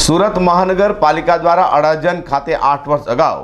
સુરત મહાનગરપાલિકા દ્વારા અડાજન ખાતે આઠ વર્ષ અગાઉ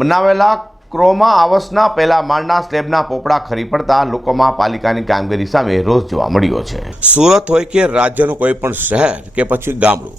બનાવેલા ક્રોમા આવાસના પહેલા માળના સ્લેબના પોપડા ખરી પડતા લોકોમાં પાલિકાની કામગીરી સામે રોષ જોવા મળ્યો છે. સુરત હોય કે રાજ્યનું કોઈ પણ શહેર કે પછી ગામડું,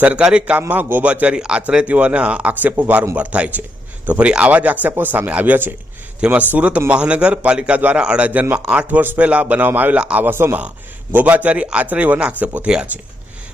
સરકારી કામમાં ગોબાચારી આચરે તેવાના આક્ષેપો વારંવાર થાય છે. તો ફરી આવા જ આક્ષેપો સામે આવ્યા છે. જેમાં સુરત મહાનગરપાલિકા દ્વારા અડાજનમાં આઠ વર્ષ પહેલા બનાવવામાં આવેલા આવાસોમાં ગોબાચારી આચરે આક્ષેપો થયા છે.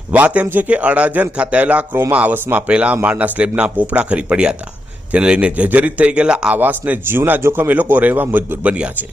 વાત એમ છે કે અડાજન ખાતે આવેલા ક્રોમા આવાસમાં પહેલા માળના સ્લેબના પોપડા ખરી પડ્યા હતા. જેને લઈને જર્જરિત થઈ ગયેલા આવાસને જીવના જોખમે લોકો રહેવા મજબૂર બન્યા છે.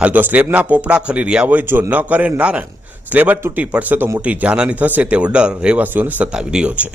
હાલ તો સ્લેબના પોપડા ખરી રહ્યા હોય જો ન કરે નારાયણ, સ્લેબ જ તૂટી પડશે તો મોટી જાનહાની થશે તેવો ડર રહેવાસીઓને સતાવી રહ્યો છે.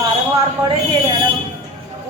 વારંવાર પડે છે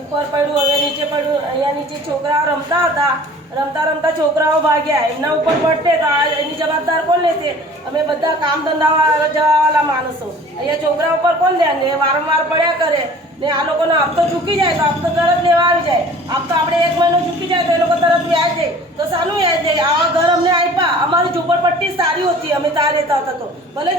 ઉપર પડ્યું, હવે નીચે પડ્યું, અહીંયા નીચે છોકરાઓ રમતા હતા. રમતા રમતા છોકરાઓ ભાગ્યા. એમના ઉપર પડતે તો આ એની જવાબદાર કોણ લેશે? અમે બધા કામ ધંધા જવાવાળા માણસો. અહીંયા છોકરા ઉપર કોણ ધ્યાન દે વારંવાર પડ્યા કરે. ને આ લોકોનો હપ્તો ચૂકી જાય તો હપ્તો તરત લેવા આવી જાય. હપ્તો આપણે એક મહિનો ચૂકી જાય તો એ લોકો તરત વ્યાજ દે. તો સાનું વ્યાજ દે? આવા ઘર અમને આપ્યા. અમારી ઝૂંપડપટ્ટી સારી હતી. અમે ત્યાં રહેતા હતા તો. ભલે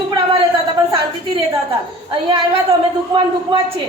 ઝૂંપડામાં રહેતા હતા, પણ શાંતિથી રહેતા હતા. અહીંયા આવ્યા તો અમે દુઃખમાં દુઃખમાં જ છીએ.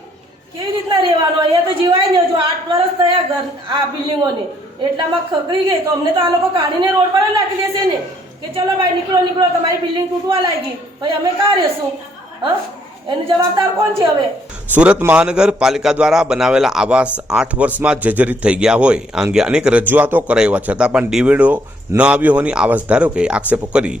કેવી રીતના રહેવાનું? અહીંયા તો જીવાય ને હજુ આઠ વર્ષ થયા ઘર આ બિલ્ડિંગોને. એટલામાં ખગડી ગઈ તો અમને તો આ લોકો કાઢીને રોડ પર નાખી દેશે ને. કે ચલો ભાઈ, નીકળો નીકળો, તમારી બિલ્ડિંગ તૂટવા લાગી. ભાઈ અમે કાં રહેશું? હા? એનો જવાબદાર કોણ છે હવે? સુરત મહાનગરપાલિકા દ્વારા બનાવેલા આવાસ આઠ વર્ષમાં જર્જરિત થઈ ગયા હોય. અંગે અનેક રજૂઆતો કરાવ્યા છતાં પણ ડિવિડો ન આવ્યો હોવાની આવાસ ધારકે આક્ષેપો કરી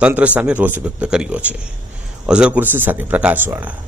તંત્ર સામે રોષ વ્યક્ત કર્યો છે. અઝર કુર્સી સાથે પ્રકાશવાળા